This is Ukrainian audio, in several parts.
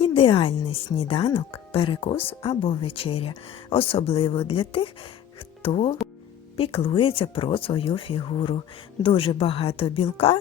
Ідеальний сніданок, перекус або вечеря, особливо для тих, хто піклується про свою фігуру. Дуже багато білка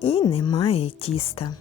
і немає тіста.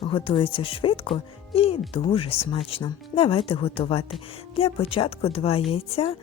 Готується швидко і дуже смачно. Давайте готувати. Для початку два яйця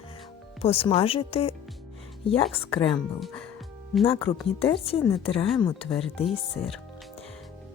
посмажити як скрембл. На крупній терці натираємо твердий сир.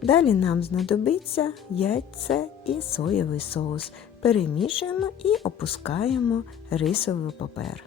Далі нам знадобиться яйце і соєвий соус. Перемішуємо і опускаємо рисовий папер.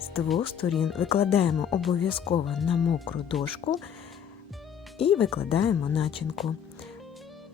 З двох сторін викладаємо обов'язково на мокру дошку і викладаємо начинку.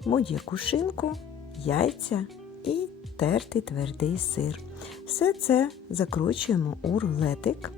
Будь-яку шинку, яйця і тертий твердий сир. Все це закручуємо у рулетик,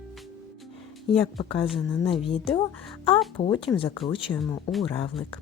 як показано на відео, а потім закручуємо у равлик.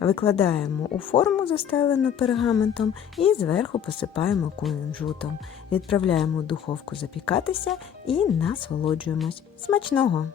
Викладаємо у форму, застелену пергаментом, і зверху посипаємо кунжутом. Відправляємо в духовку запікатися і насолоджуємось. Смачного!